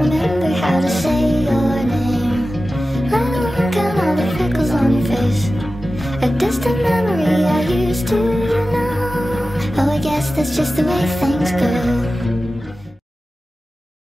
remember how to say your name. Let alone count all the freckles on your face. A distant memory I used to know. Oh, I guess that's just the way things go.